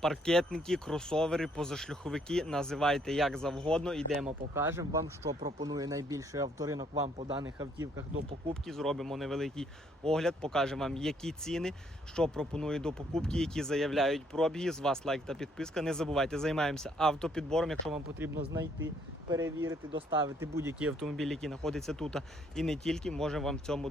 паркетники, кросовери, позашлюховики, називайте як завгодно. Ідемо, покажемо вам, що пропонує найбільший авторинок вам по даних автівках до покупки. Зробимо невеликий огляд, покажемо вам, які ціни, що пропонує до покупки, які заявляють пробіги. З вас лайк та підписка. Не забувайте, займаємося автопідбором. Якщо вам потрібно знайти, перевірити, доставити будь-який автомобіль, який знаходиться тут, і не тільки можемо вам в цьому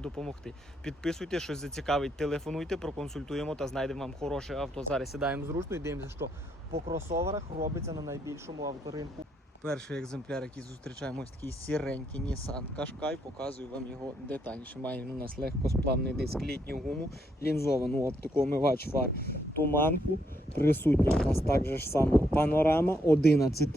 допомогти. Підписуйте, щось зацікавить, телефонуйте, проконсультуємо та знайдемо вам хороше авто. Зараз сідаємо зручно і дивимося, що по кросоверах робиться на найбільшому авторинку. Перший екземпляр, який зустрічаємо, ось такий сіренький Nissan Qashqai. Показую вам його детальніше. Має у нас легкосплавний диск, літню гуму, лінзовану оптику, омивач фар, туманку. Присутня у нас також ж сама панорама. 11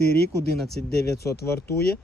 рік, 11900 вартує.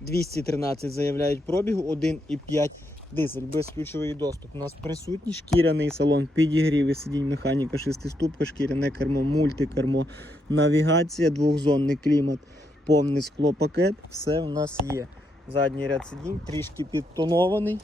213 заявляють пробігу, 1,5 дизель, безключовий доступ. У нас присутній шкіряний салон, підігрів сидінь, механіка, шестиступка, шкіряне кермо, мультикермо, навігація, двохзонний клімат, повний склопакет. Все в нас є. Задній ряд сидінь, трішки підтонований.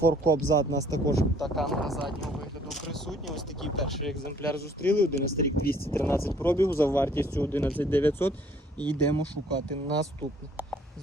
Форкоп зад у нас також та камера заднього вигляду присутня. Ось такий перший екземпляр зустріли. 11 рік 213 пробігу за вартістю 11900. І йдемо шукати наступний.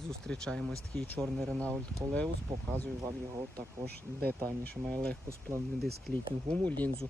Зустрічаємо ось такий чорний Renault Coleus, показую вам його також детальніше. Має легкосплавний диск літню гуму, лінзу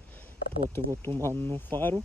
противотуманну фару.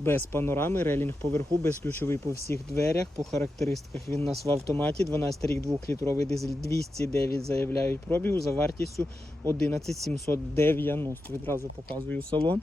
Без панорами, релінг поверху, безключовий по всіх дверях. По характеристиках він у нас в автоматі. 12 рік 2-літровий дизель 209 заявляють пробігу за вартістю 11790. Відразу показую салон.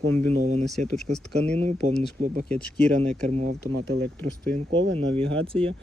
Комбінована сіточка з тканиною, повний склопакет, шкіряне кермо, автомат електростоянкове, навігація,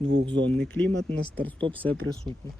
двохзонний клімат, на старт-стоп все присутнє.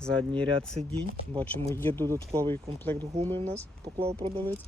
Задній ряд сидінь. Бачимо, є додатковий комплект гуми в нас, поклав продавець.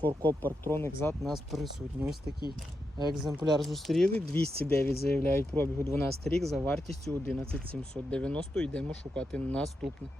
Форкоп Парктроник зад нас присутній. Ось такий екземпляр зустріли. 209 заявляють пробігу 12 рік за вартістю 11790. Йдемо шукати наступний.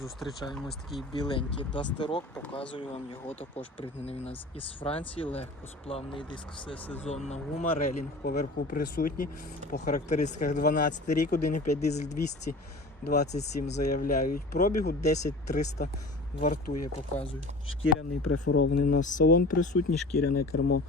Зустрічаємо ось такий біленький дастерок. Показую вам його також пригнаний у нас із Франції. Легкосплавний диск, все сезонна гума, релінг поверху присутній. По характеристиках 12 рік, 1,5 дизель 227 заявляють пробігу, 10300 вартує, показую. Шкіряний префорований у нас салон присутній, шкіряне кермо,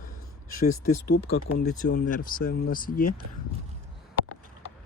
шестиступка, кондиціонер, все в нас є.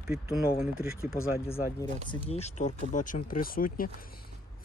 Підтонований трішки позаді задній ряд сидінь, шторку бачимо присутня.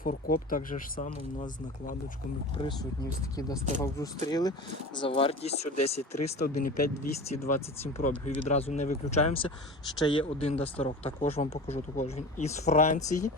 Форкоп так же ж само у нас з накладочками присутні. Ось такі достарок зустріли за вартістю 10 300, 1,5 227 пробігів. Відразу не виключаємося. Ще є один достарок. Також вам покажу також він із Франції.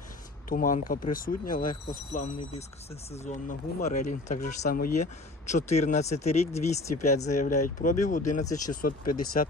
Туманка присутня, легкосплавний диск, все сезонна гума, релінг так же само є. 14 рік, 205 заявляють пробігу, 11650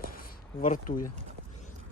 вартує.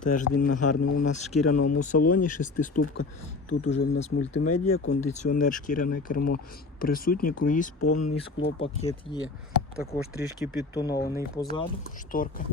Теж він на гарному у нас шкіряному салоні, шестиступка. Тут уже в нас мультимедіа, кондиціонер, шкіряне кермо присутнє, круїз, повний склопакет є. Також трішки підтонований позаду, шторка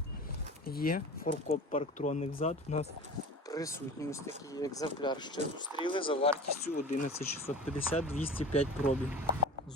є. Форкоп парктроник зад у нас присутній. Ось такий екземпляр ще зустріли за вартістю 11650 205 пробіг.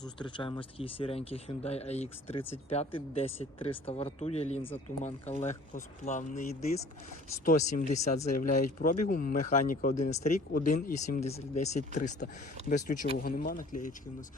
Зустрічаємо ось такий сіренький Hyundai AX35, 10300 вартує, лінза туманка, легкосплавний диск, 170 заявляють пробігу, механіка 11 рік, 1,70, 10300. Без ключового нема, наклеєчки у нас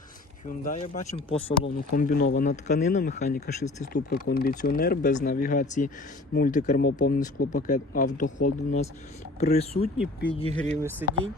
Hyundai бачимо. По салону комбінована тканина, механіка 6-ступка, кондиціонер, без навігації, мультикермо, повний склопакет, автохолд у нас присутні, підігріли сидінь.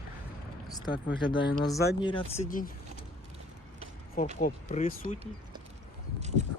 Так виглядає у нас задній ряд сидінь. Форкоп присутній.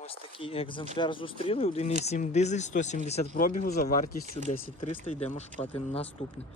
Ось такий екземпляр зустріли. 1,7 дизель, 170 пробігу за вартістю 10300. Йдемо шукати наступний.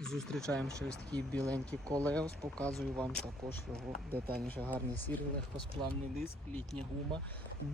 Зустрічаємо ще ось такий біленький колеос, показую вам також його детальніше. Гарний сірий, легкосплавний диск, літня гума,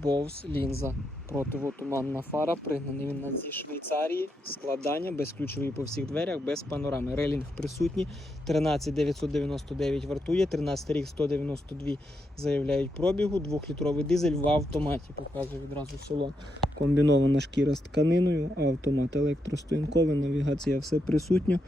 Bose, лінза, противотуманна фара, пригнаний він на зі Швейцарії, складання, безключовий по всіх дверях, без панорами. Релінг присутній, 13999 вартує, 13 рік 192 заявляють пробігу, 2-літровий дизель в автоматі. Показую відразу салон. Комбінована шкіра з тканиною, автомат електростоянковий, навігація, все присутньо.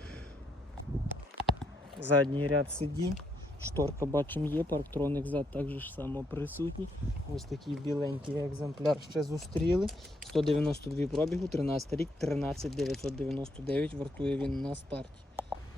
Задній ряд сидінь. Шторка бачимо є, парктроник зад також само присутній. Ось такий біленький екземпляр ще зустріли. 192 пробігу, 13 рік, 13999 вартує він на старті.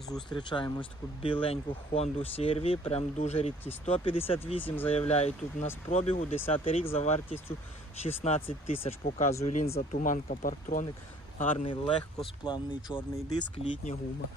Зустрічаємо ось таку біленьку Honda CR-V, прям дуже рідкість. 158 заявляють тут у нас пробігу, 10 рік за вартістю 16 тисяч показує лінза, туманка, парктроник. Гарний легкосплавний чорний диск, літня гума.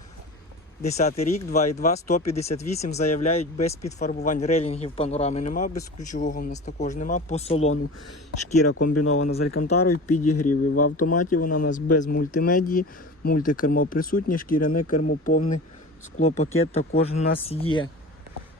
10 рік, 2,2, 158 заявляють без підфарбувань. Релінгів панорами нема, без ключового в нас також нема. По салону шкіра комбінована з алькантарою, підігріви. В автоматі вона у нас без мультимедії, мультикермо присутнє, шкіряне кермо повне, склопакет також у нас є.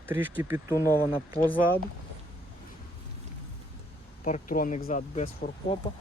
Трішки підтонована позаду. Парктроник зад без форкопа.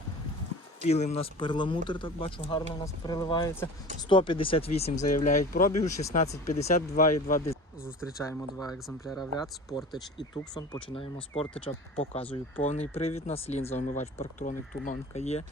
Білий в нас перламутр, так бачу, гарно у нас переливається. 158 заявляють пробігу, 1652 і 2 дизель. Зустрічаємо два екземпляри в ряд, Sportage і Tucson. Починаємо з Sportage, показую повний привід на лінза, омивач парктроник, туманка є.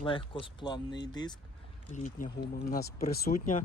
Легкосплавний диск, літня гума в нас присутня,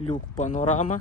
люк панорама,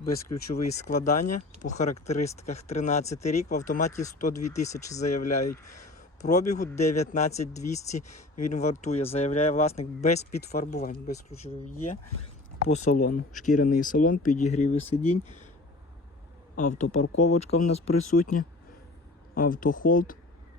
безключовий складання. По характеристиках 13 рік, в автоматі 102 тисячі заявляють пробігу 19200 він вартує, заявляє власник без підфарбувань, без ключових. Є по салону. Шкіряний салон, підігріви сидінь, автопарковочка в нас присутня, автохолд,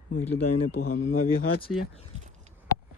виглядає непогано. Навігація,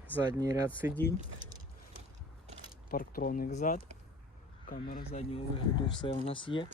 задній ряд сидінь, парктроник зад, камера заднього вигляду, все у нас є.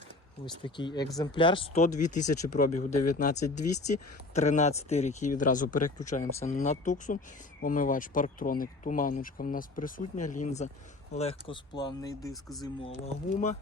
Ось такий екземпляр, 102 тисячі пробігу, 19200, 13 рік і відразу переключаємося на туксу. Омивач парктроник, туманочка в нас присутня, лінза, легкосплавний диск, зимова гума.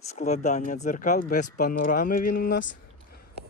Складання дзеркал без панорами він у нас.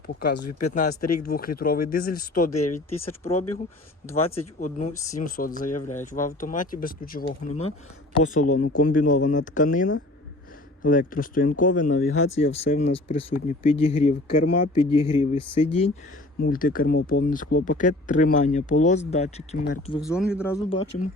Показую 15 рік, 2-літровий дизель, 109 тисяч пробігу, 21 700 заявляють. В автоматі без ключового нема. По салону комбінована тканина електростоянкове, навігація, все в нас присутнє. Підігрів керма, підігрів із сидінь, мультикермо, повний склопакет, тримання полос, датчики мертвих зон відразу бачимо.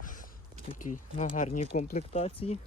Такий на гарній комплектації.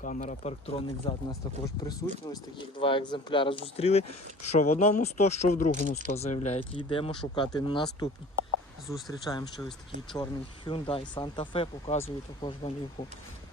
Камера парктроник зад нас також присутня. Ось таких два екземпляри зустріли. Що в одному 100, що в другому 100 заявляють. Йдемо шукати на наступні. Зустрічаємо ще ось такий чорний Hyundai Santa Fe, показую також вам його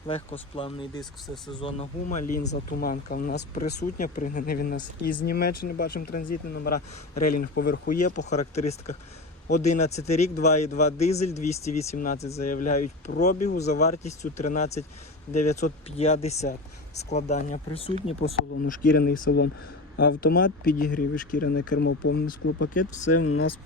легкосплавний диск, все сезонна гума, лінза туманка у нас присутня, пригнаний він нас із Німеччини, бачимо транзитні номера, релінг поверху є по характеристиках. 11 рік, 2,2 дизель, 218 заявляють пробігу за вартістю 13 950. Складання присутнє по салону, шкіряний салон. Автомат, підігрів і шкіряне кермо, повний склопакет, все у нас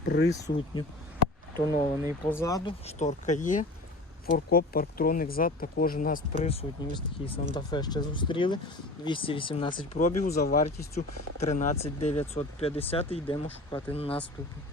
присутнє. Тонований позаду, шторка є. Форкоп, парктроник зад також у нас присутній. Ось такий Fe ще зустріли. 218 пробігу за вартістю 13 950. Йдемо шукати наступний.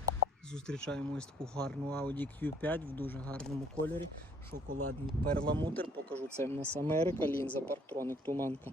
Зустрічаємо ось таку гарну Audi Q5 в дуже гарному кольорі. Шоколадний перламутр. Покажу це в нас Америка, лінза, парктроник, туманка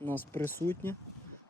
у нас присутня.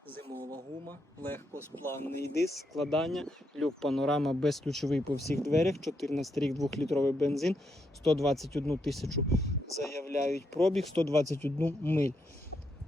Зимова гума, легкосплавний диск, складання, люк панорама безключовий по всіх дверях, 14 рік 2-літровий бензин, 121 тисячу заявляють пробіг, 121 миль.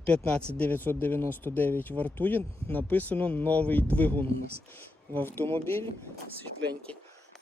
15999 вартує. Написано новий двигун у нас в автомобілі. Світленький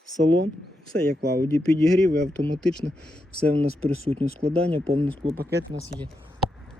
салон. Все як в Audi. Підігрів і автоматично. Все у нас присутнє складання, повний склопакет у нас є.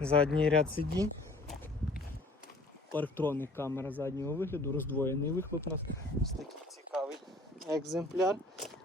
Задній ряд сидінь. Парктроник камера заднього вигляду, роздвоєний вихлоп у нас ось такий цікавий екземпляр.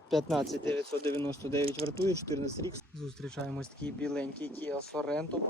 15999 вартує, 14 рік. Зустрічаємось такий біленький Kia Sorento.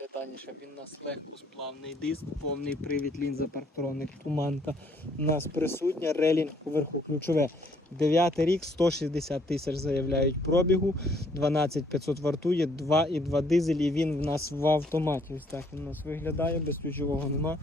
Детальніше. Він у нас легкосплавний диск, повний привід, лінза, парктроник, туманка. У нас присутня, релінг поверху ключове. 9 рік, 160 тисяч заявляють пробігу, 12500 вартує, 2,2 дизель і він в нас в автоматі. Ось так він у нас виглядає, без ключового нема.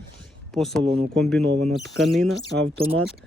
По салону комбінована тканина, автомат,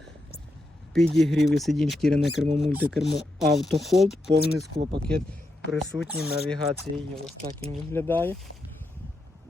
підігріви сидінь, шкіряне кермо, мультикермо, автохолд, повний склопакет присутній, навігація є. Ось так він виглядає.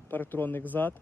Парктроник зад.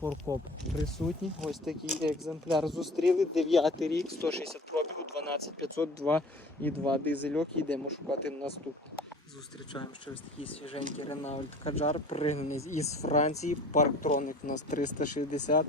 Форкоп присутній. Ось такий екземпляр зустріли. 9 рік, 160 пробігу, 12502 і 2 дизельок. Йдемо шукати наступний. Зустрічаємо ще ось такий свіженький Renault Kadjar, пригнаний із Франції. Парктроник у нас 360,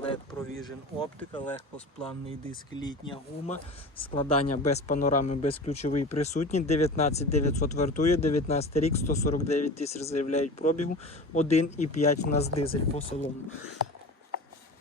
LED Provision оптика, легкосплавний диск, літня гума, складання без панорами, без ключовий присутні. 19900 вартує, 19 рік, 149 тисяч заявляють пробігу, 1,5 у нас дизель по салону.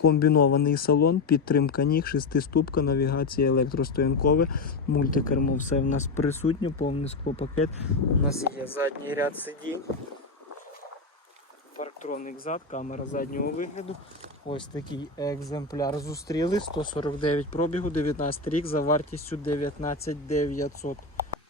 Комбінований салон, підтримка ніг, шестиступка, навігація електростоянкове, мультикермо, все в нас присутнє, повний склопакет. У нас є задній ряд сидінь. Парктроник зад, камера заднього вигляду. Ось такий екземпляр зустріли. 149 пробігу, 19 рік за вартістю 19 900.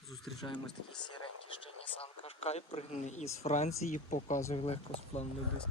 Зустрічаємо ось такий сіренький ще Nissan Qashqai, пригнаний із Франції, показує легкосплавний диск.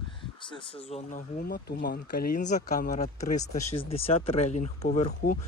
Все сезонна гума, туманка лінза, камера 360, релінг поверху.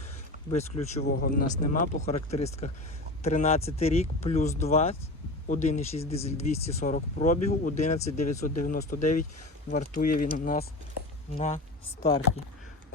Без ключового в нас нема. По характеристиках 13 рік, плюс 2, 1,6 дизель 240 пробігу, 11999 вартує він у нас на старті.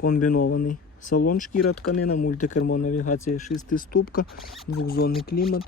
Комбінований салон, шкіра тканина, мультикермо навігація 6 ступка, двохзонний клімат,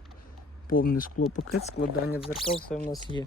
повний склопакет, складання дзеркал, все в нас є.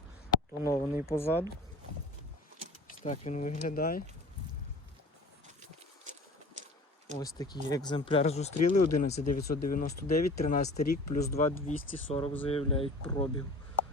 Тонований позаду. Так він виглядає. Ось такий екземпляр зустріли 11999, 13 рік, плюс 2 240 заявляють пробіг.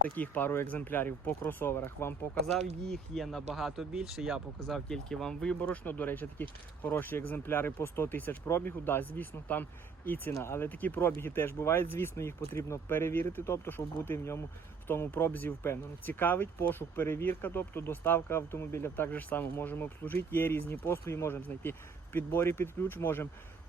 Таких пару екземплярів по кросоверах вам показав. Їх є набагато більше. Я показав тільки вам виборочно. До речі, такі хороші екземпляри по 100 тисяч пробігу. Да, звісно, там і ціна. Але такі пробіги теж бувають. Звісно, їх потрібно перевірити, тобто, щоб бути в ньому в тому пробізі впевнено. Цікавить пошук, перевірка, тобто доставка автомобілів так же само можемо обслужити. Є різні послуги, можемо знайти в підборі під ключ, можемо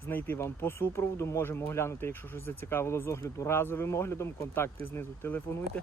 знайти вам по супроводу, можемо оглянути, якщо щось зацікавило з огляду разовим оглядом. Контакти знизу телефонуйте.